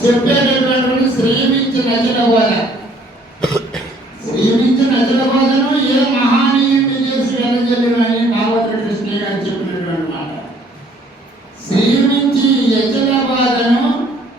చెప్పేటటువంటి శ్రీమించి నచ్చిన బోధ. శ్రీమించి నచ్చిన బోధను ఏ మహానీయుడిని చేసి వెళ్ళజల్లినని భాగవతుడు కృష్ణయ్య గారు చెప్పినటువంటి మాట. శ్రీమించి యజన బోధను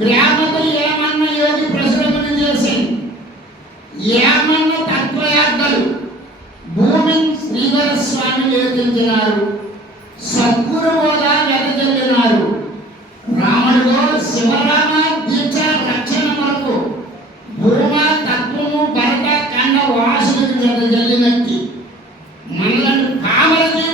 ప్రేమతో ఏమన్న యోగి ప్రశ్రమను చేసి ఏమన్న తత్వయాత్రలు భూమి శ్రీధర స్వామి లేపించినారు సద్గురు బోధ వెదజల్లినారు రాముడిలో శివరా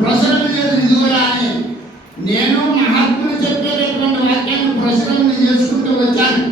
ప్రసరణ చేసి ఇదిగురా అని. నేను మహాత్ములు చెప్పేటటువంటి వాక్యాన్ని ప్రసరణ చేసుకుంటూ వచ్చాను.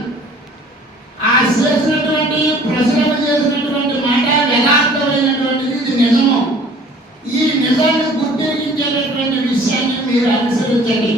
ఆ చేసినటువంటి ప్రసరణ చేసినటువంటి మాట యథార్థమైనటువంటిది ఇది నిజము. ఈ నిజాన్ని గుర్తించేటటువంటి విషయాన్ని మీరు అనుసరించండి.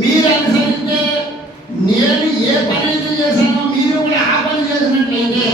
మీరు అనుసరిస్తే నేను ఏ పని అయితే చేశానో మీరు కూడా ఆ పని చేసినట్లయితే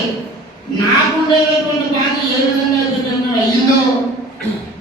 నాకుండేటటువంటి బాధ ఏ విధంగా అయితే నిర్ణయం అయ్యిందో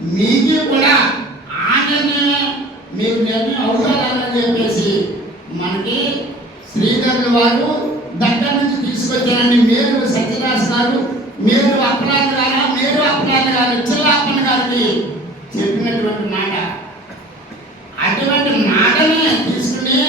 మీకు కూడా ఆ మీరు మీకు నిర్ణయం చెప్పేసి మనకి శ్రీధరులు వారు దగ్గర నుంచి తీసుకొచ్చారని మీరు సత్యదాస్ మీరు అపరాధ గారా మీరు అప్పలాది గారు చిల్లప్పన్న గారికి చెప్పినటువంటి మాట అటువంటి మాటని తీసుకుని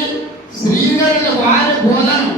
శ్రీధరుల వారి బోధను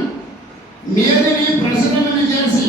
మీరుని ప్రసన్నమని చేసి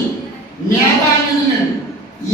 మేధానిధిని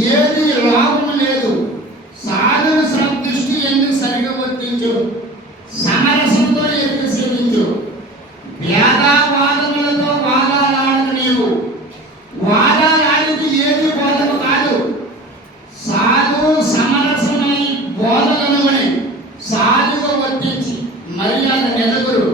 ఏది లోపము లేదు సాధువు సందృష్టి సరిగా వర్తించు సమరసంతో ఎందుకు సేవించు భేదావాదములతో వాదాలాడకు నీవు. వాద ఏది బోధకు కాదు సాధు సమరసమై బోధనమని సాధువు వర్తించి మర్యాద నెలగురు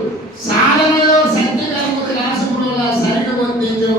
సాధనలో శక్తి కలుగుతు రాసుకుడులా సరిగా వర్తించు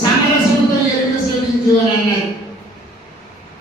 సమరసంతో ఎరుగు సేవించు అని అన్నాడు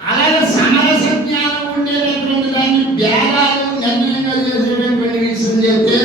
అలాగే సమరస జ్ఞానం ఉండేటటువంటి దాన్ని భేదాలు నిర్ణయంగా చేసేటటువంటి విషయం చెప్తే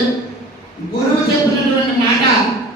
గురువు చెప్పినటువంటి మాట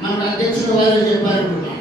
మనకు అధ్యక్షుడు వారు చెప్పారు అనుకున్నాం.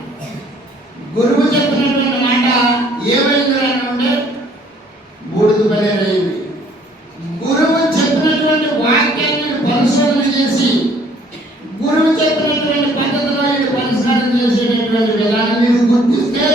గురువు చెప్పినటువంటి మాట ఏమైంది అని ఉంటే బూడిద బలేరైంది గురువు చెప్పినటువంటి వాక్యాన్ని పరిశోధన చేసి గురువు చెప్పినటువంటి పద్ధతిలో ఇది పరిశోధన చేసేటటువంటి విధానం మీరు గుర్తిస్తే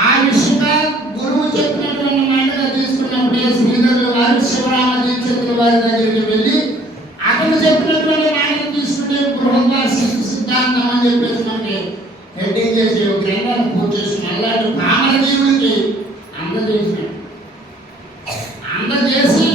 ఆ విషయంగా గురువు చెప్పినటువంటి మాటగా తీసుకున్నప్పుడే శ్రీధరుల వారు శివరామ దీక్షితుల వారి దగ్గరికి వెళ్ళి అతను చెప్పినటువంటి మాటను తీసుకుంటే బృహద్వాస సిద్ధాంతం అని చెప్పేసి మనకి హెడ్డింగ్ చేసి ఒక గ్రంథాన్ని పూర్తి అలాంటి పామర అందజేసినాడు. అందజేసి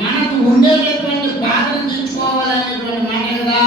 మనకు ఉండేటటువంటి బాధను తెచ్చుకోవాలనేటువంటి మాట కదా.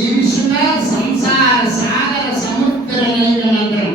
ఈ విషయంగా సంసార సాగర సముద్ర నైక మంత్రం.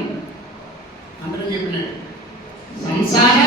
అందరం చెప్పినాడు సంసార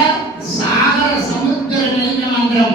సాగర సముద్ర నైక మంత్రం.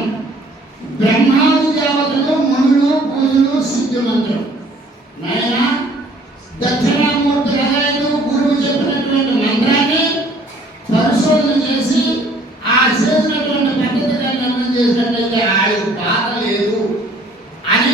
బ్రహ్మాది దేవతలు మునులు పూజలు సిద్ధి మంత్రం. నాయన దక్షిణ పరిశోధన చేసి ఆ చేసినటువంటి పద్ధతిగా నిర్ణయం చేసినట్లయితే ఆయనకు బాధ లేదు అని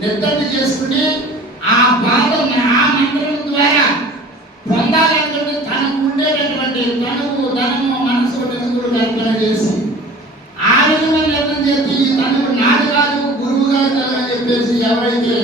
నిర్ధారణ చేసుకుని ఆ బాధను ఆ మంత్రం ద్వారా పొందాలనుకుంటే తనకు ఉండేటటువంటి తనువు ధనము మనసు నిధులు కల్పన చేసి ఆ విధంగా నిర్ణయం చేసి తనకు నాది కాదు గురువు గారు కాదు అని చెప్పేసి ఎవరైతే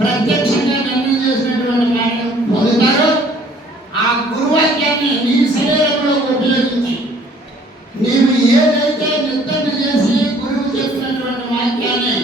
ప్రత్యక్షంగా నిర్ణయం చేసినటువంటి మాటను పొందుతారో ఆ వాక్యాన్ని నీ శరీరంలో ఉపయోగించి నీవు ఏదైతే నిర్ధారణ చేసి గురువు చెప్పినటువంటి వాక్యాన్ని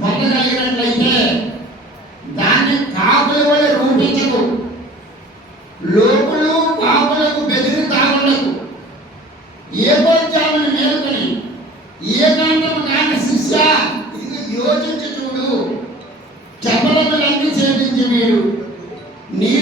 పొందగలిగినట్లయితే దాన్ని కాపుల వల్ల రూపించకు. లోకులు కాపులకు బెదిరి తాగులకు ఏ పోచామని మేలుకొని ఏకాంతము కాని శిష్య ఇది యోచించి చూడు. చపలములన్నీ ఛేదించి మీరు నీ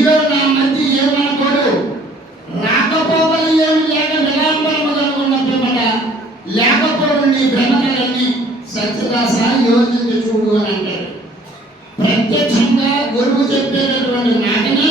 గురువు చెప్పేటటువంటి మాటని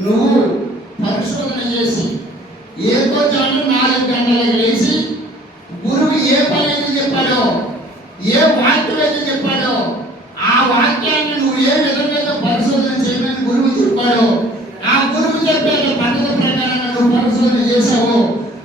నువ్వు పరిశోధన చేసి ఏదో చాటు నాలుగు గంటలకు లేచి గురువు ఏ పని అయితే చెప్పాడో ఏ వాక్యం అయితే చెప్పాడో ఆ వాక్యాన్ని నువ్వు ఏ విధంగా పరిశోధన చేయమని గురువు చెప్పాడో ఆ గురువు చెప్పే పద్ధతి ప్రకారం నువ్వు పరిశోధన చేసావో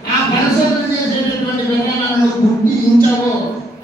ఆ పరిశోధన చేసేటటువంటి విధానాలను నువ్వు గుర్తించావో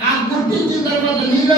ఆ గుర్తించిన తర్వాత నీలో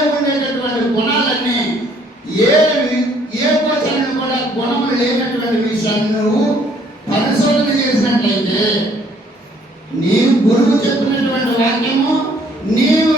లేనటువంటి విషయాన్ని నువ్వు పరిశోధన చేసినట్లయితే నీవు గురువు చెప్పినటువంటి వాక్యము నీవు